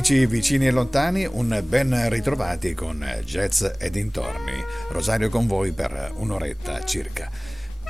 Amici vicini e lontani, un ben ritrovati con Jazz e dintorni. Rosario con voi per un'oretta circa.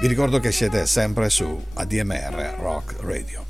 Vi ricordo che siete sempre su ADMR Rock Radio.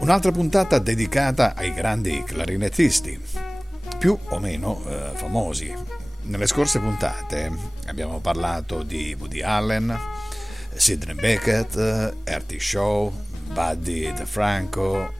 Un'altra puntata dedicata ai grandi clarinettisti, più o meno eh, famosi. Nelle scorse puntate abbiamo parlato di Woody Allen, Sidney Beckett, Ertie Shaw, Buddy DeFranco,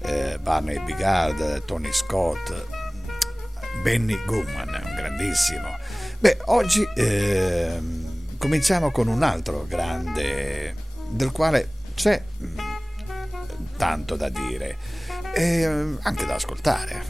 eh, Barney Bigard, Tony Scott, Benny Goodman, un grandissimo. Beh, oggi eh, cominciamo con un altro grande del quale c'è mm, tanto da dire e eh, anche da ascoltare.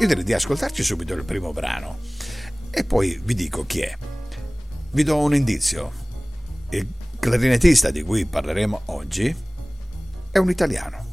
Io direi di ascoltarci subito il primo brano e poi vi dico chi è. Vi do un indizio. Il clarinettista di cui parleremo oggi è un italiano.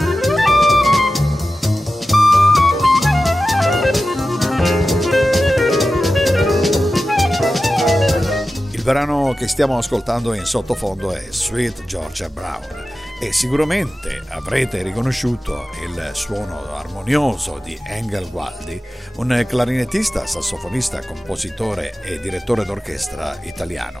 Stiamo ascoltando in sottofondo è Sweet Georgia Brown e sicuramente avrete riconosciuto il suono armonioso di Engel Waldi, un clarinettista, sassofonista, compositore e direttore d'orchestra italiano.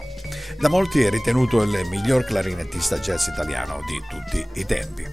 Da molti è ritenuto il miglior clarinettista jazz italiano di tutti i tempi.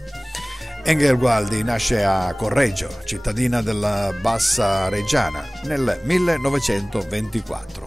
Engel Gualdi nasce a Correggio, cittadina della Bassa Reggiana, nel 1924.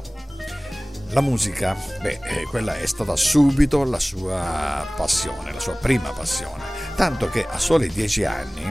La musica, beh, eh, quella è stata subito la sua passione, la sua prima passione, tanto che a soli dieci anni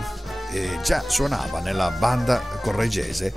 eh, già suonava nella banda correggese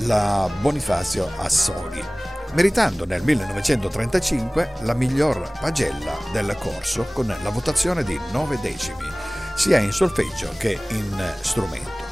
la Bonifazio Assoli, meritando nel 1935 la miglior pagella del corso con la votazione di 9 decimi, sia in solfeggio che in strumento.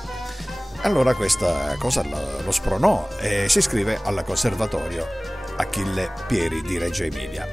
Allora questa cosa lo spronò e si iscrive al conservatorio Achille Pieri di Reggio Emilia,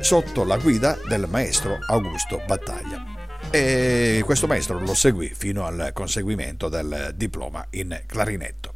sotto la guida del maestro Augusto Battaglia. E questo maestro lo seguì fino al conseguimento del diploma in clarinetto.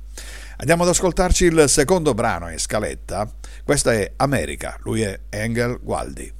Andiamo ad ascoltarci il secondo brano in scaletta. Questa è America, lui è Engel Gualdi.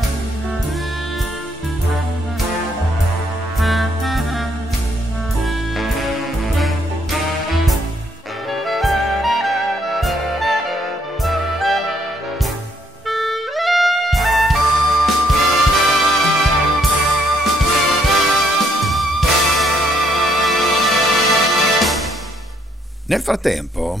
Frattempo,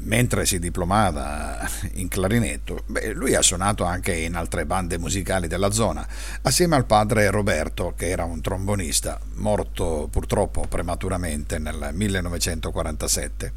mentre si diplomava in clarinetto, beh, lui ha suonato anche in altre bande musicali della zona, assieme al padre Roberto, che era un trombonista, morto purtroppo prematuramente nel 1947.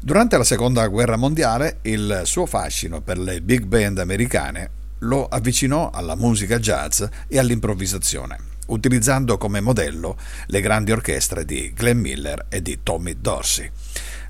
Durante la seconda guerra mondiale il suo fascino per le big band americane lo avvicinò alla musica jazz e all'improvvisazione utilizzando come modello le grandi orchestre di Glenn Miller e di Tommy Dorsey.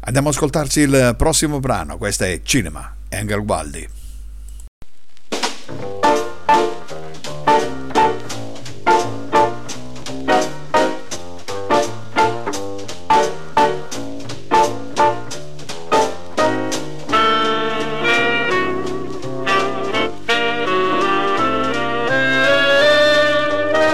Andiamo ad ascoltarci il prossimo brano, questo è Cinema, Engel Waldi.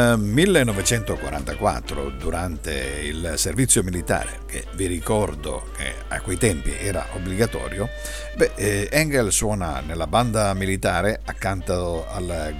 Nel 1944, durante il servizio militare, che vi ricordo che a quei tempi era obbligatorio, beh, eh, Engel suona nella banda militare accanto al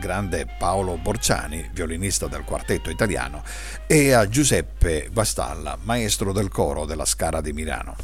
grande Paolo Borciani, violinista del quartetto italiano, e a Giuseppe Guastalla, maestro del coro della Scala di Milano.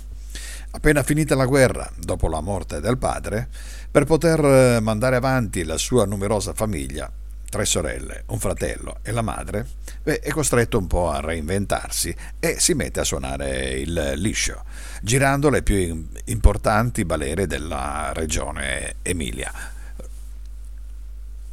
Appena finita la guerra, dopo la morte del padre, per poter mandare avanti la sua numerosa famiglia, tre sorelle, un fratello e la madre, beh, è costretto un po' a reinventarsi e si mette a suonare il liscio, girando le più importanti balere della regione Emilia.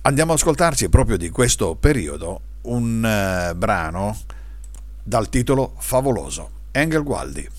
Andiamo ad ascoltarci proprio di questo periodo un uh, brano dal titolo favoloso, Engel Gualdi.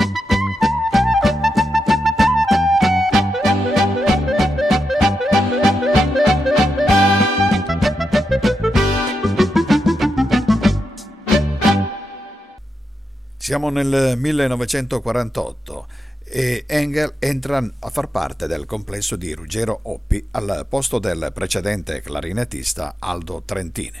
Siamo nel 1948 e Engel entra a far parte del complesso di Ruggero Oppi al posto del precedente clarinettista Aldo Trentini.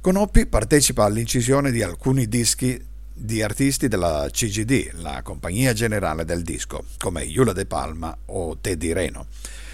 Con Oppi partecipa all'incisione di alcuni dischi di artisti della CGD, la compagnia generale del disco, come Yula De Palma o Teddy Reno,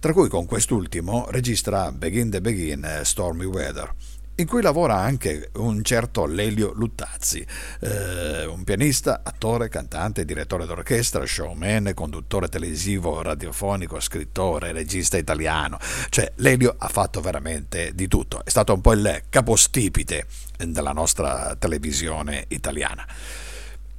tra cui con quest'ultimo registra Begin the Begin Stormy Weather in cui lavora anche un certo Lelio Luttazzi, eh, un pianista, attore, cantante, direttore d'orchestra, showman, conduttore televisivo, radiofonico, scrittore, regista italiano. Cioè, Lelio ha fatto veramente di tutto, è stato un po' il capostipite della nostra televisione italiana.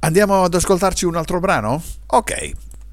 Andiamo ad ascoltarci un altro brano? Ok,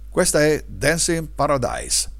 questa è Dancing Paradise.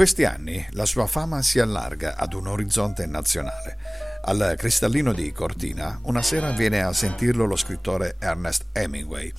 Questi anni la sua fama si allarga ad un orizzonte nazionale. Al Cristallino di Cortina una sera viene a sentirlo lo scrittore Ernest Hemingway,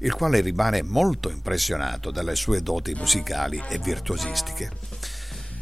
il quale rimane molto impressionato dalle sue doti musicali e virtuosistiche.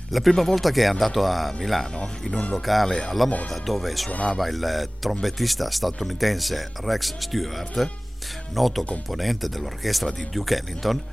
La prima volta che è andato a Milano, in un locale alla moda dove suonava il trombettista statunitense Rex Stewart, noto componente dell'orchestra di Duke Ellington,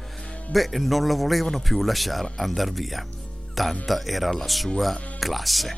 beh, non lo volevano più lasciare andare via tanta era la sua classe.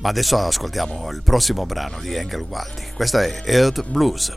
Ma adesso ascoltiamo il prossimo brano di Engel Waldi. Questa è Earth Blues.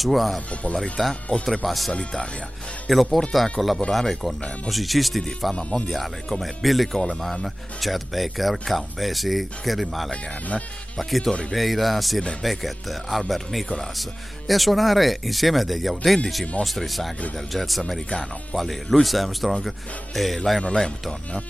Sua popolarità oltrepassa l'Italia e lo porta a collaborare con musicisti di fama mondiale come Billy Coleman, Chad Baker, Count Basie, Kerry Mulligan, Paquito Rivera, Sidney Beckett, Albert Nicholas e a suonare insieme a degli autentici mostri sacri del jazz americano quali Louis Armstrong e Lionel Hampton,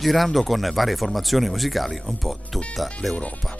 girando con varie formazioni musicali un po' tutta l'Europa.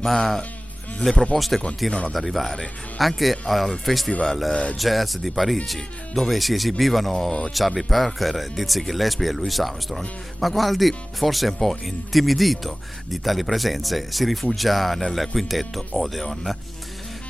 Ma le proposte continuano ad arrivare anche al Festival eh, Jazz di Parigi, dove si esibivano Charlie Parker, Dizzy Gillespie e Louis Armstrong, ma Gualdi, forse un po' intimidito di tali presenze, si rifugia nel quintetto Odeon.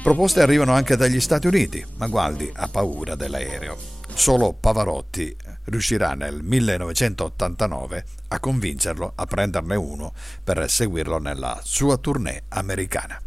Proposte arrivano anche dagli Stati Uniti, ma Gualdi ha paura dell'aereo. Solo Pavarotti riuscirà nel 1989 a convincerlo a prenderne uno per seguirlo nella sua tournée americana.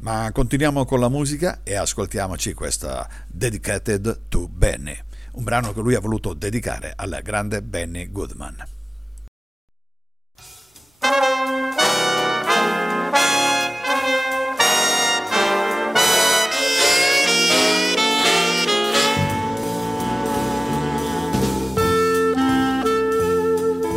Ma continuiamo con la musica e ascoltiamoci questa Dedicated to Benny, un brano che lui ha voluto dedicare al grande Benny Goodman.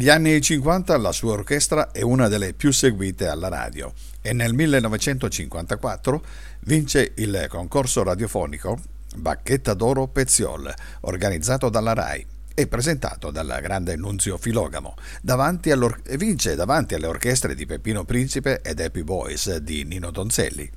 Negli anni 50 la sua orchestra è una delle più seguite alla radio e nel 1954 vince il concorso radiofonico Bacchetta d'Oro Peziol, organizzato dalla RAI e presentato dal grande Nunzio Filogamo, davanti vince davanti alle orchestre di Peppino Principe ed Happy Boys di Nino Donzelli,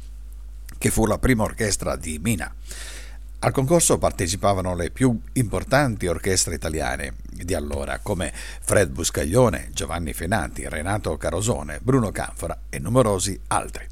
che fu la prima orchestra di Mina. Al concorso partecipavano le più importanti orchestre italiane di allora, come Fred Buscaglione, Giovanni Fenati, Renato Carosone, Bruno Canfora e numerosi altri.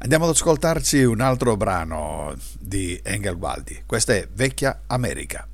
Andiamo ad ascoltarci un altro brano di Engel Waldi. Questa è Vecchia America.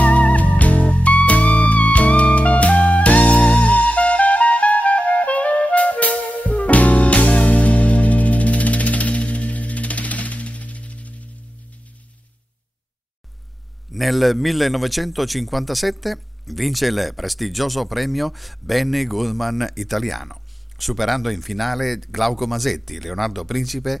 Nel 1957 vince il prestigioso premio Benny Goodman italiano, superando in finale Glauco Masetti, Leonardo Principe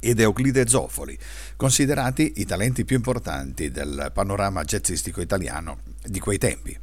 ed Euclide Zoffoli, considerati i talenti più importanti del panorama jazzistico italiano di quei tempi.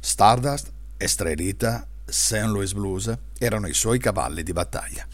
Stardust, Estrelita, St. Louis Blues erano i suoi cavalli di battaglia.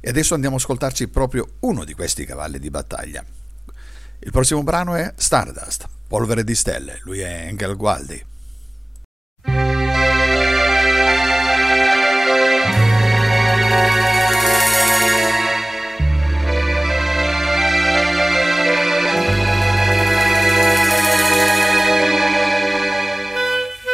E adesso andiamo ad ascoltarci proprio uno di questi cavalli di battaglia. Il prossimo brano è Stardust. Polvere di stelle, lui è Engel Gualdi.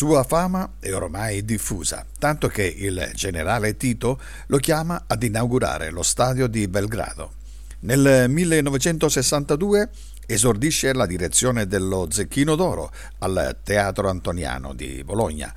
Sua fama è ormai diffusa, tanto che il generale Tito lo chiama ad inaugurare lo stadio di Belgrado. Nel 1962 esordisce la direzione dello Zecchino d'Oro al Teatro Antoniano di Bologna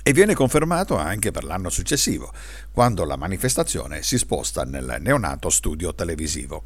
e viene confermato anche per l'anno successivo, quando la manifestazione si sposta nel neonato studio televisivo.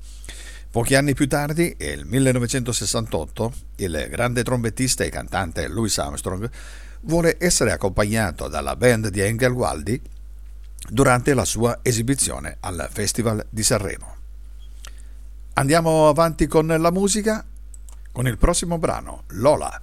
Pochi anni più tardi, nel 1968, il grande trombettista e cantante Louis Armstrong vuole essere accompagnato dalla band di Engel Waldi durante la sua esibizione al Festival di Sanremo. Andiamo avanti con la musica con il prossimo brano, Lola.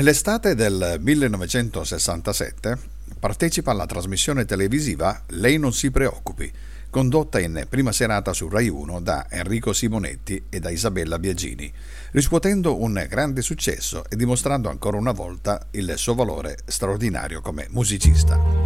Nell'estate del 1967 partecipa alla trasmissione televisiva Lei non si preoccupi, condotta in prima serata su Rai 1 da Enrico Simonetti e da Isabella Biagini, riscuotendo un grande successo e dimostrando ancora una volta il suo valore straordinario come musicista.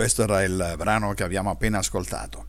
Questo era il brano che abbiamo appena ascoltato.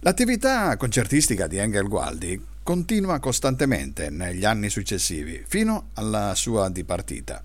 L'attività concertistica di Engel Gualdi continua costantemente negli anni successivi, fino alla sua dipartita.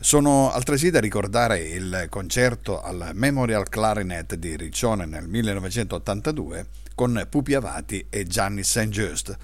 Sono altresì da ricordare il concerto al Memorial Clarinet di Riccione nel 1982 con Pupi Avati e Gianni St. Just.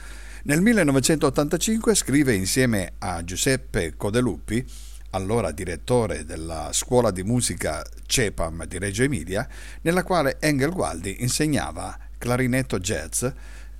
Nel 1985 scrive insieme a Giuseppe Codeluppi allora direttore della scuola di musica CEPAM di Reggio Emilia, nella quale Engel Gualdi insegnava clarinetto jazz,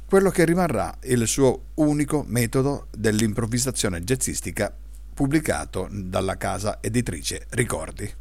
quello che rimarrà il suo unico metodo dell'improvvisazione jazzistica pubblicato dalla casa editrice Ricordi.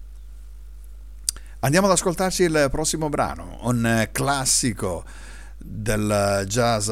Andiamo ad ascoltarci il prossimo brano, un classico del jazz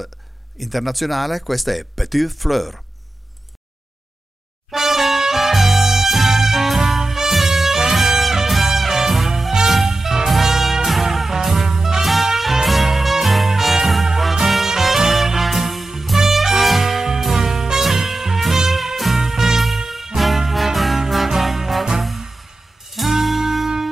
internazionale, questo è Petit Fleur.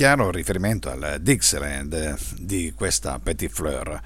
Chiaro riferimento al Dixieland di questa Petit Fleur.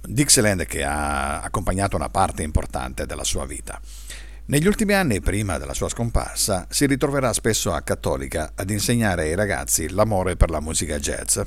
Dixieland che ha accompagnato una parte importante della sua vita. Negli ultimi anni, prima della sua scomparsa, si ritroverà spesso a Cattolica ad insegnare ai ragazzi l'amore per la musica jazz.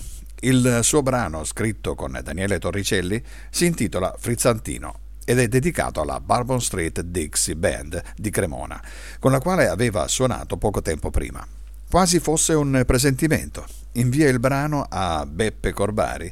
Il suo brano, scritto con Daniele Torricelli, si intitola Frizzantino ed è dedicato alla Bourbon Street Dixie Band di Cremona, con la quale aveva suonato poco tempo prima. Quasi fosse un presentimento. Invia il brano a Beppe Corbari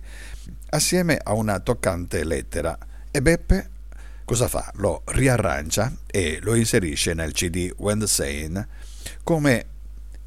assieme a una toccante lettera e Beppe cosa fa? Lo riarrangia e lo inserisce nel CD Sane come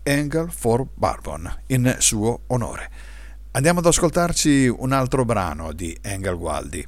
Angel for Bourbon in suo onore. Andiamo ad ascoltarci un altro brano di Engel Gualdi.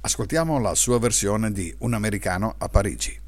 Ascoltiamo la sua versione di Un americano a Parigi.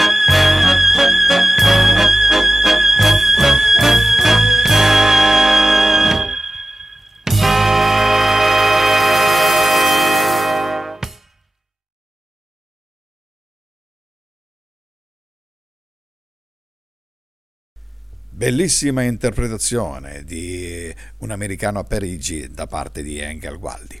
Bellissima interpretazione di Un americano a Parigi da parte di Engel Waldi,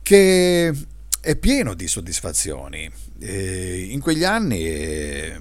che è pieno di soddisfazioni. in quegli anni eh,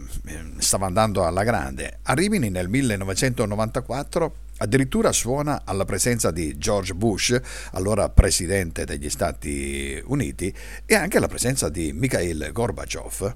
stava andando alla grande. A Rimini nel 1994 addirittura suona alla presenza di George Bush, allora presidente degli Stati Uniti, e anche alla presenza di Mikhail Gorbachev.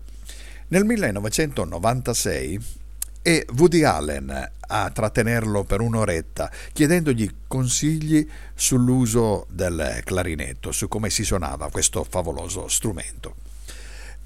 Nel 1996 e Woody Allen a trattenerlo per un'oretta chiedendogli consigli sull'uso del clarinetto, su come si suonava questo favoloso strumento.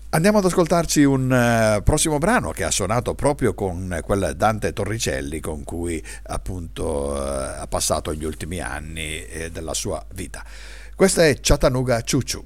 Andiamo ad ascoltarci un uh, prossimo brano che ha suonato proprio con quel Dante Torricelli con cui appunto uh, ha passato gli ultimi anni eh, della sua vita. Questa è Chattanooga Choo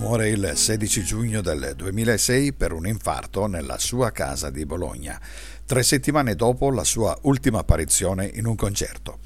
muore il 16 giugno del 2006 per un infarto nella sua casa di Bologna, tre settimane dopo la sua ultima apparizione in un concerto.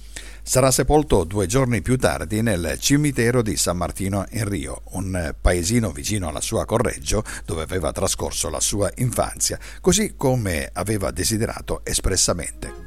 Sarà sepolto due giorni più tardi nel cimitero di San Martino in Rio, un paesino vicino alla sua Correggio dove aveva trascorso la sua infanzia, così come aveva desiderato espressamente.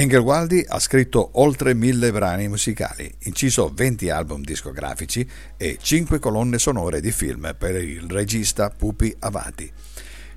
Engel Waldi ha scritto oltre mille brani musicali, inciso 20 album discografici e 5 colonne sonore di film per il regista Pupi Avati.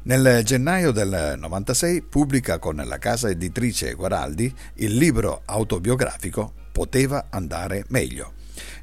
Nel gennaio del 96 pubblica con la casa editrice Guaraldi il libro autobiografico Poteva andare meglio,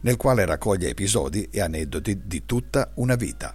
nel quale raccoglie episodi e aneddoti di tutta una vita.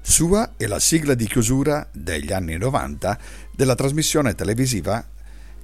Sua è la sigla di chiusura degli anni 90 della trasmissione televisiva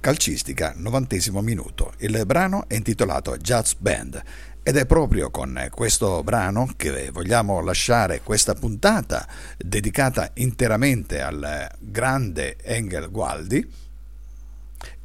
calcistica 90 minuto. Il brano è intitolato Jazz Band ed è proprio con questo brano che vogliamo lasciare questa puntata dedicata interamente al grande Engel Gualdi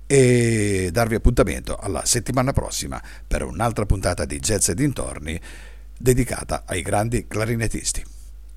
e darvi appuntamento alla settimana prossima per un'altra puntata di Jazz e dintorni dedicata ai grandi clarinetisti.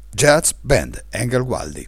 Jazz Band Engel Gualdi.